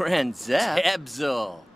Grand Zeb? Zebzel.